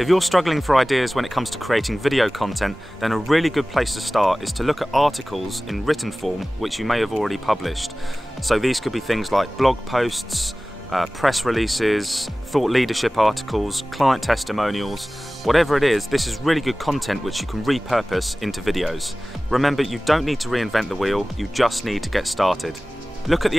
If you're struggling for ideas when it comes to creating video content, then a really good place to start is to look at articles in written form which you may have already published. So these could be things like blog posts, uh, press releases, thought leadership articles, client testimonials, whatever it is, this is really good content which you can repurpose into videos. Remember, you don't need to reinvent the wheel, you just need to get started. Look at the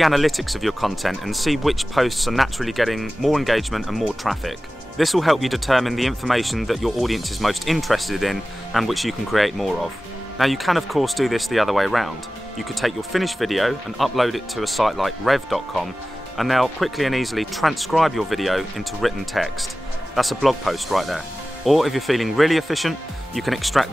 analytics of your content and see which posts are naturally getting more engagement and more traffic. This will help you determine the information that your audience is most interested in and which you can create more of. Now you can of course do this the other way around. You could take your finished video and upload it to a site like rev.com and they'll quickly and easily transcribe your video into written text. That's a blog post right there. Or if you're feeling really efficient, you can extract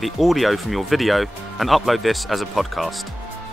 the audio from your video and upload this as a podcast.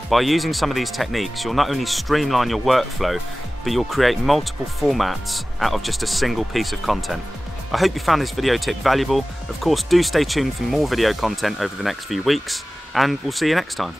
By using some of these techniques, you'll not only streamline your workflow, but you'll create multiple formats out of just a single piece of content. I hope you found this video tip valuable. Of course, do stay tuned for more video content over the next few weeks, and we'll see you next time.